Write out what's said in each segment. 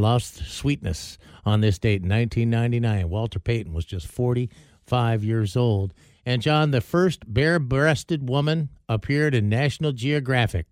lost sweetness on this date in 1999. Walter Payton was just 45 years old. And John, the first bare breasted woman appeared in National Geographic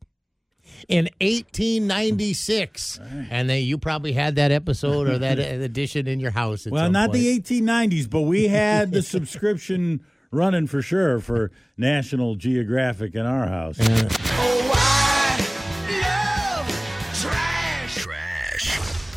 in 1896. And then you probably had that episode or that edition in your house. at Well, some not point. the 1890s, but we had the subscription running for sure for National Geographic in our house. Oh,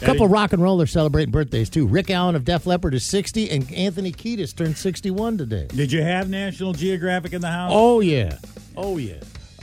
A couple rock and rollers celebrating birthdays too. Rick Allen of Def Leppard is 60, and Anthony Kiedis turned 61 today. Did you have National Geographic in the house? Oh yeah, oh yeah.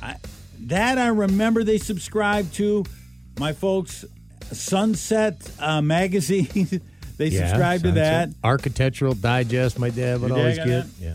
I, that I remember they subscribed to. My folks, Sunset uh, magazine, they Yeah, subscribed to that. Architectural Digest. My dad would Your always get. that? Yeah.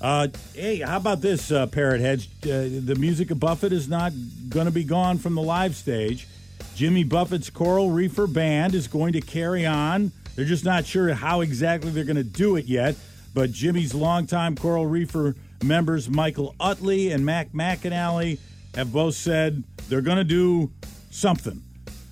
Uh, hey, how about this, uh, Parrot Heads? Uh, the music of Buffett is not going to be gone from the live stage. Jimmy Buffett's Coral Reefer Band is going to carry on. They're just not sure how exactly they're going to do it yet. But Jimmy's longtime Coral Reefer members, Michael Utley and Mac McAnally, have both said they're going to do something.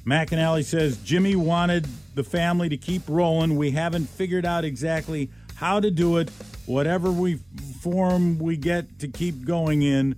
McAnally says Jimmy wanted the family to keep rolling. We haven't figured out exactly how to do it. Whatever we form we get to keep going in,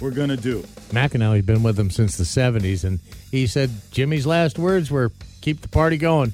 we're going to do. McAnally's been with them since the 70s, and he said Jimmy's last words were keep the party going.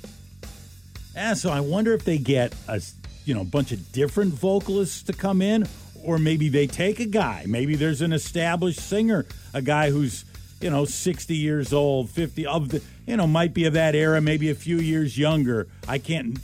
Yeah, so I wonder if they get a you know bunch of different vocalists to come in, or maybe they take a guy. Maybe there's an established singer, a guy who's you know 60 years old, 50 of the you know might be of that era, maybe a few years younger. I can't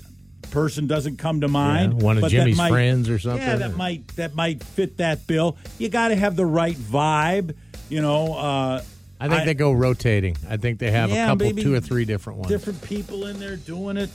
person doesn't come to mind. Yeah, one of Jimmy's might- friends or something, Yeah, that might that might fit that bill. You got to have the right vibe. You know, uh, I think they go rotating. I think they have Yeah, a couple, two or three different ones. different people in there doing it.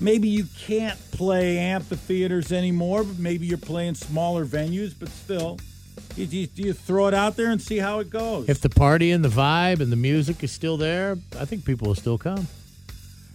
Maybe you can't play amphitheaters anymore, but maybe you're playing smaller venues, but still, you, you, you throw it out there and see how it goes. If the party and the vibe and the music is still there, I think people will still come.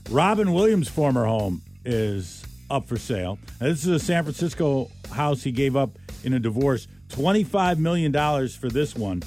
Robin Williams' former home is up for sale. Now, this is a San Francisco house he gave up in a divorce. $25 million for this one.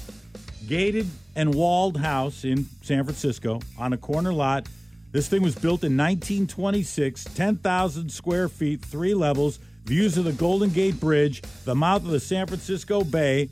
Gated and walled house in San Francisco on a corner lot. This thing was built in 1926, 10,000 square feet, three levels, views of the Golden Gate Bridge, the mouth of the San Francisco Bay.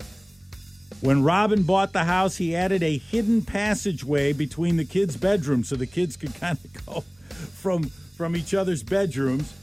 When Robin bought the house, he added a hidden passageway between the kids' bedrooms so the kids could kind of go from from each other's bedrooms.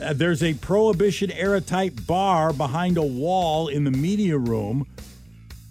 Uh, there's a prohibition era type bar behind a wall in the media room,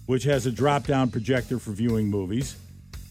which has a drop down projector for viewing movies.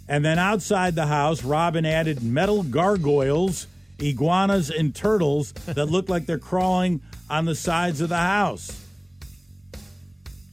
And then outside the house, Robin added metal gargoyles, iguanas, and turtles that look like they're crawling on the sides of the house.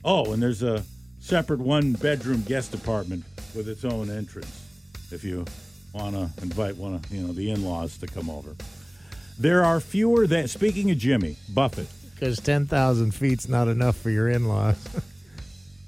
Oh, and there's a separate one bedroom guest apartment with its own entrance if you want to invite one of you know the in-laws to come over. There are fewer than speaking of Jimmy Buffett. Because 10,000 feet's not enough for your in laws.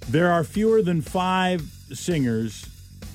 There are fewer than 5 singers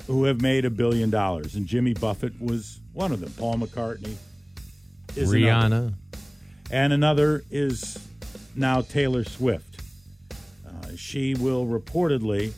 who have made a billion dollars and Jimmy Buffett was one of them. Paul McCartney is another. Rihanna. and another is now Taylor Swift. Uh, she will reportedly,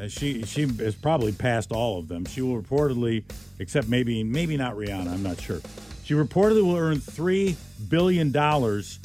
uh, she she has probably passed all of them. She will reportedly, except maybe maybe not Rihanna. I'm not sure. She reportedly will earn three billion dollars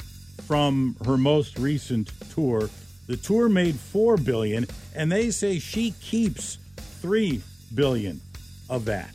from her most recent tour. The tour made four billion, and they say she keeps three billion of that.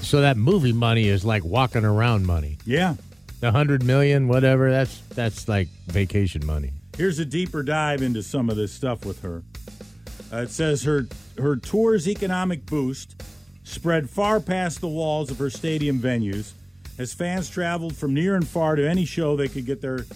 So that movie money is like walking around money. Yeah. The 100 million, whatever, that's that's like vacation money. Here's a deeper dive into some of this stuff with her. Uh, it says her her tour's economic boost spread far past the walls of her stadium venues as fans traveled from near and far to any show they could get their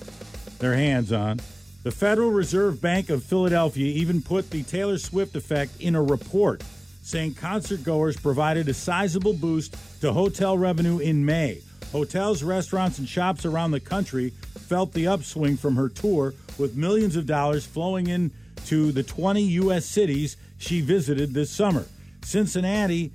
their hands on. The Federal Reserve Bank of Philadelphia even put the Taylor Swift effect in a report, saying concert goers provided a sizable boost to hotel revenue in May. Hotels, restaurants, and shops around the country felt the upswing from her tour, with millions of dollars flowing in to the 20 U.S. cities she visited this summer. Cincinnati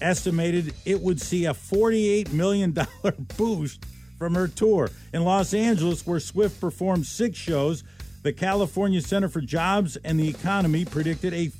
estimated it would see a $48 million boost from her tour. In Los Angeles, where Swift performed six shows, the California Center for Jobs and the Economy predicted a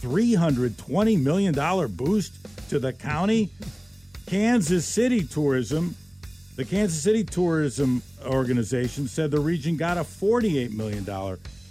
$320 million boost to the county. Kansas City Tourism, the Kansas City Tourism Organization said the region got a $48 million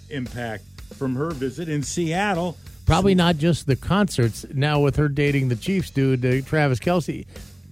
impact from her visit in Seattle. Probably not just the concerts. Now with her dating the Chiefs dude, uh, Travis Kelce,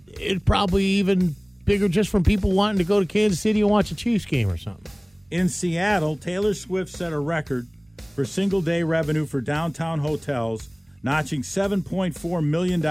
it probably even bigger just from people wanting to go to Kansas City and watch a Chiefs game or something. In Seattle, Taylor Swift set a record for single day revenue for downtown hotels, notching $7.4 million,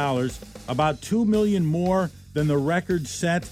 about 2 million more than the record set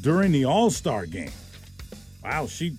during the All Star game. Wow, she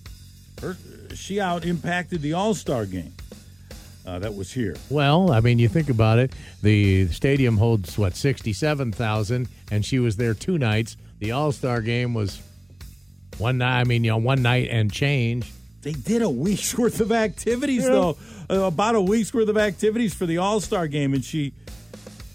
her, she out impacted the All Star game uh, that was here. Well, I mean, you think about it. The stadium holds what sixty-seven thousand, and she was there two nights. The All Star game was one night. I mean, you know, one night and change. They did a week's worth of activities, though. Uh, about a week's worth of activities for the All Star game, and she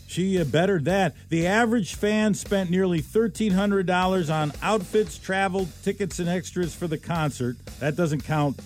she uh, bettered that. The average fan spent nearly thirteen hundred dollars on outfits, travel, tickets, and extras for the concert. That doesn't count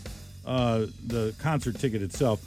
uh, the concert ticket itself.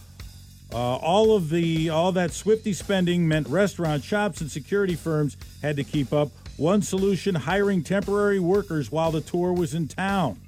Uh, all of the all that Swifty spending meant restaurant shops and security firms had to keep up. One solution: hiring temporary workers while the tour was in town.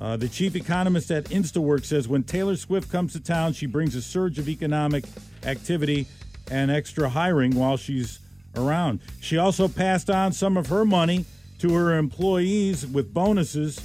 Uh, the chief economist at InstaWork says when Taylor Swift comes to town, she brings a surge of economic activity and extra hiring while she's around. She also passed on some of her money to her employees with bonuses.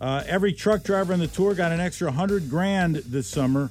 Uh, every truck driver on the tour got an extra hundred grand this summer.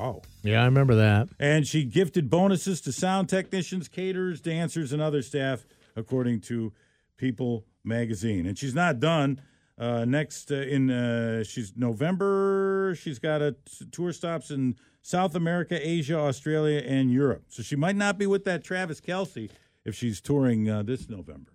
Wow. Yeah, I remember that. And she gifted bonuses to sound technicians, caterers, dancers, and other staff, according to People magazine. And she's not done. Uh, next uh, in uh, she's November. She's got a t- tour stops in South America, Asia, Australia, and Europe. So she might not be with that Travis Kelce if she's touring uh, this November.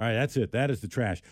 All right, that's it. That is the trash.